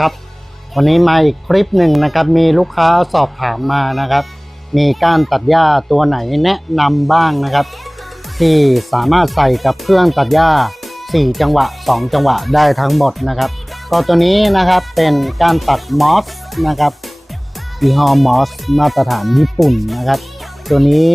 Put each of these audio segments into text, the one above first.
ครับ วันนี้มาอีกคลิปหนึ่งนะครับ มีลูกค้าสอบถามมานะครับ มีก้านตัดหญ้าตัวไหนแนะนำบ้างนะครับ ที่สามารถใส่กับเครื่องตัดหญ้า 4 จังหวะ 2 จังหวะได้ทั้งหมดนะครับ ก็ตัวนี้นะครับเป็นก้านตัดมอสนะครับยี่ห้อมอสมาตรฐานญี่ปุ่นนะครับ ตัวนี้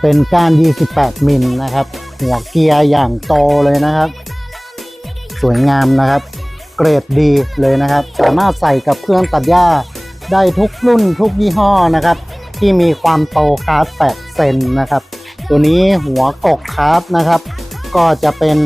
เป็นก้าน 28 มิลนะครับ หัวเกียร์อย่างโตเลยนะครับ สวยงามนะครับ เกรดดีเลยนะครับ สามารถใส่กับเครื่องตัดหญ้าได้ทุกรุ่นทุกยี่ห้อนะครับ ที่มีความโตคาร์ด8เซนนะครับ ตัวนี้หัวกกคาร์ดนะครับ ก็จะเป็น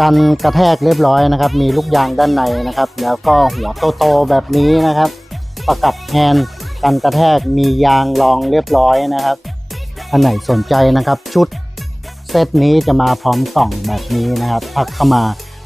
กันกระแทกเรียบร้อยนะครับ มีลูกยางด้านในนะครับ แล้วก็หัวโตๆแบบนี้นะครับ ประกับแฮนด์กันกระแทกมียางรองเรียบร้อยนะครับท่านไหนสนใจนะครับ ชุดเซตนี้จะมาพร้อมกล่องแบบนี้นะครับทักเข้ามา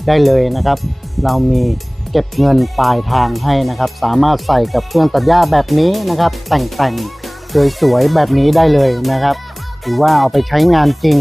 ได้เลยนะครับ เรามีเก็บเงินปลายทางให้นะครับ สามารถใส่กับเครื่องตัดหญ้าแบบนี้นะครับ แต่งๆสวยๆแบบนี้ได้เลยนะครับ หรือว่าเอาไปใช้งานจริง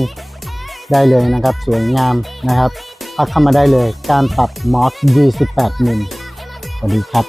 ได้เลยนะครับ สวยงามนะครับพักเข้ามาได้เลย การปรับมอส28มิลสวัสดีครับ